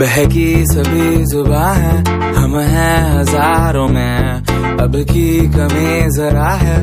बहकी सभी जुबा है, हम हैं हज़ारों में। अब की कमी जरा है,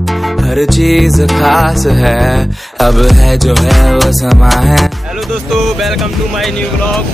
हर चीज़ खास है। अब है जो है वो समा है। हेलो दोस्तों welcome to my new blog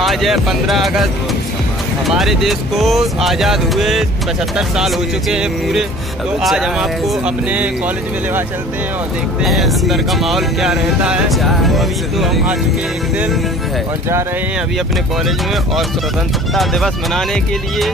आज है पंद्रह अगस्त। हमारे देश को आज़ाद हुए पचहत्तर साल हो चुके हैं पूरे। तो आज हम आपको अपने कॉलेज में लेवा चलते हैं और देखते हैं अंदर का माहौल क्या रहता है। तो अभी तो हम आ चुके हैं एक दिन और जा रहे हैं अभी अपने कॉलेज में और स्वतंत्रता दिवस मनाने के लिए।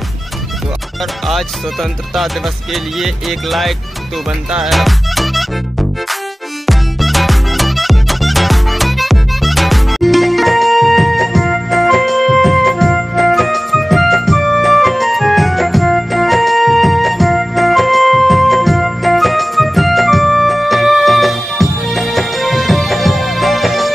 तो आज स्वतंत्रता दिवस के लिए एक लाइक तो बनता है।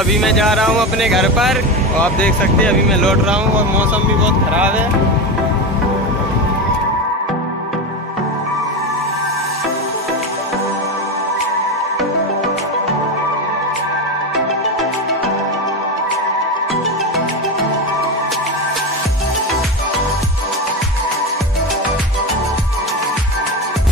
अभी मैं जा रहा हूँ अपने घर पर। और आप देख सकते हैं, अभी मैं लौट रहा हूँ और मौसम भी बहुत ख़राब है।